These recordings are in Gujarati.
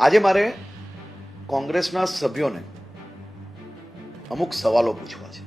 આજે મારે કોંગ્રેસના સભ્યોને અમુક સવાલો પૂછવા છે.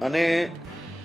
અને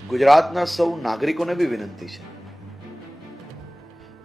ગુજરાતના સૌ નાગરિકોને બી વિનંતી છે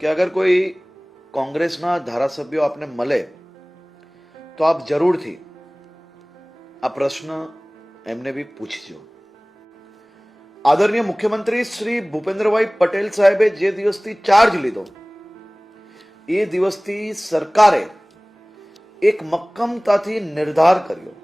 કે અગર કોઈ કોંગ્રેસના ધારાસભ્યો આપને મળે તો આપ જરૂરથી આ પ્રશ્ન એમને બી પૂછજો. આદરણીય મુખ્યમંત્રી શ્રી ભૂપેન્દ્રભાઈ પટેલ સાહેબે જે દિવસથી ચાર્જ લીધો એ દિવસથી સરકારે એક મક્કમતાથી નિર્ધાર કર્યો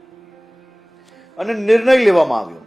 અને નિર્ણય લેવામાં આવ્યો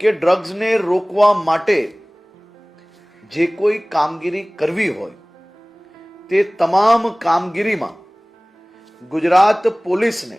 કે ડ્રગ્સને રોકવા માટે જે કોઈ કામગીરી કરવી હોય તે તમામ કામગીરીમાં ગુજરાત પોલીસને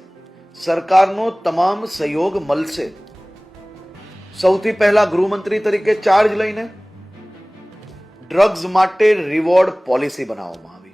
સરકારનો તમામ સહયોગ મળશે. સૌથી પહેલા ગૃહમંત્રી તરીકે ચાર્જ લઈને ડ્રગ્સ માટે રિવોર્ડ પોલિસી બનાવવામાં આવી.